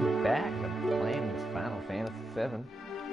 I'm back playing this Final Fantasy VII.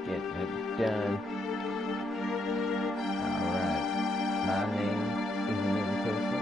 Getting it done. Alright. My name is Nick Pistol.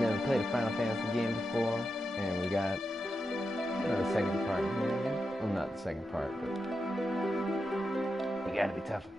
Never played a Final Fantasy game before. And we got uh, another second part here. Well, not the second part, but... You gotta be tougher.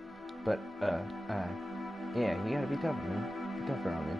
But, uh, uh... Yeah, you gotta be tougher, man. Be tougher on me.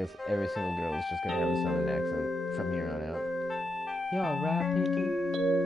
guess every single girl is just gonna have a southern accent from here on out. Y'all right, Pinky?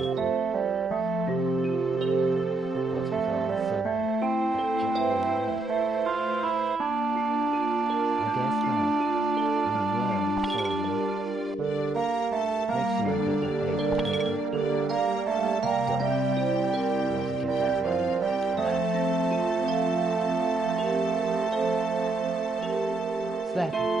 Clap.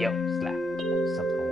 yo, slap, something.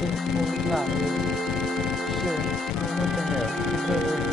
เป็นคนหล่อนอยู่ในชุม就是ไม่เสนอที่ไม่รู้เ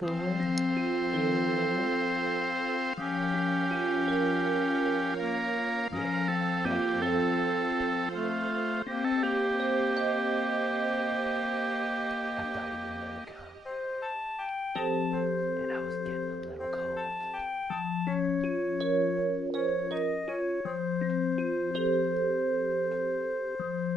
four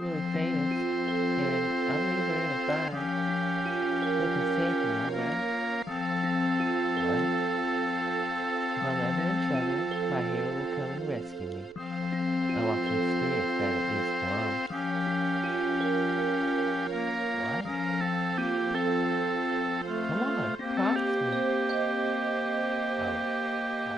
really think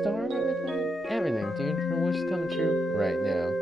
star, everything, everything, dude. Her wish is coming true right now.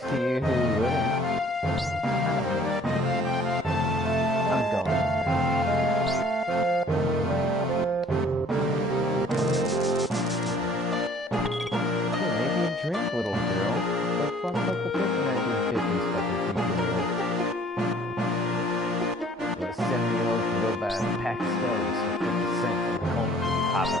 pack stones for 50 cents and the copper.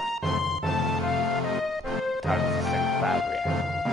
Toxic and fabric.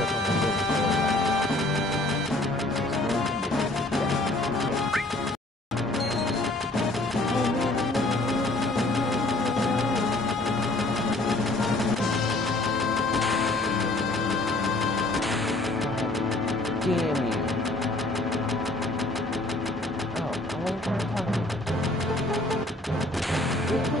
Yeah.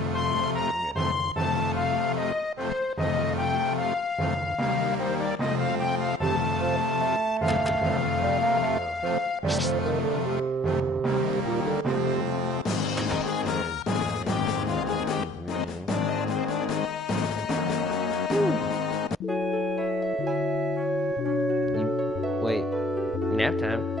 Nap time.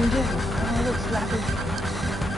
We did it. Oh, look, slappers.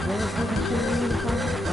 Ready for the?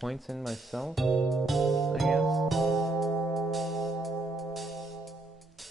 points in myself, I guess.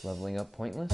Leveling up pointless.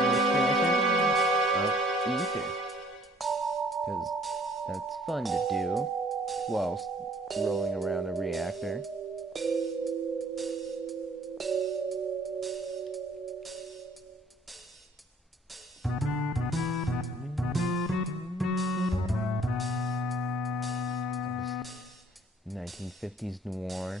1950s noir.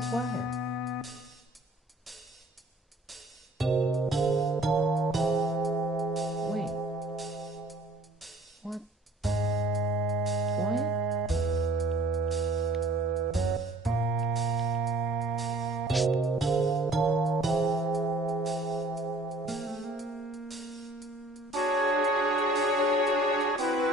Reactor